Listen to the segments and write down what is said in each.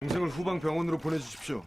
동생을 후방 병원으로 보내주십시오.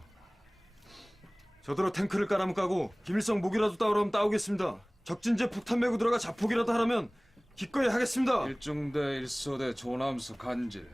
저더러 탱크를 까라면 까고 김일성 무기라도 따오라면 따오겠습니다. 적진지에 폭탄 메고 들어가 자폭이라도 하라면 기꺼이 하겠습니다. 일중대 일소대 조남수 간질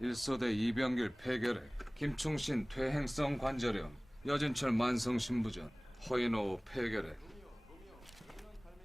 일소대 이병길 폐결핵 김충신 퇴행성 관절염 여진철 만성 신부전 허인호 폐결핵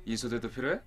이소대도 필요해?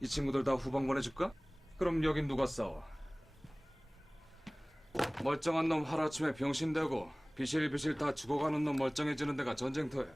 이 친구들 다 후방 보내줄까? 그럼 여긴 누가 싸워? 멀쩡한 놈 하루아침에 병신되고 비실비실 다 죽어가는 놈 멀쩡해지는 데가 전쟁터야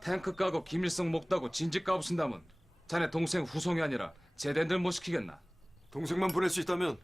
탱크 까고 김일성 목다고 진지 까부순다면 자네 동생 후송이 아니라 제대들 못 시키겠나? 동생만 보낼 수 있다면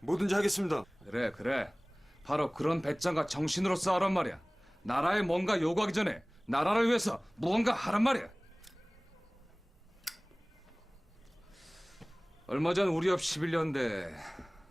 뭐든지 하겠습니다. 그래 그래. 바로 그런 배짱과 정신으로 싸우란 말이야. 나라에 뭔가 요구하기 전에 나라를 위해서 무언가 하란 말이야. 얼마 전 우리 옆 11년대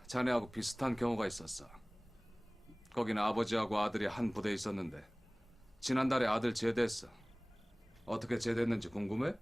자네하고 비슷한 경우가 있었어 거기는 아버지하고 아들이 한 부대에 있었는데 지난달에 아들 제대했어 어떻게 제대했는지 궁금해?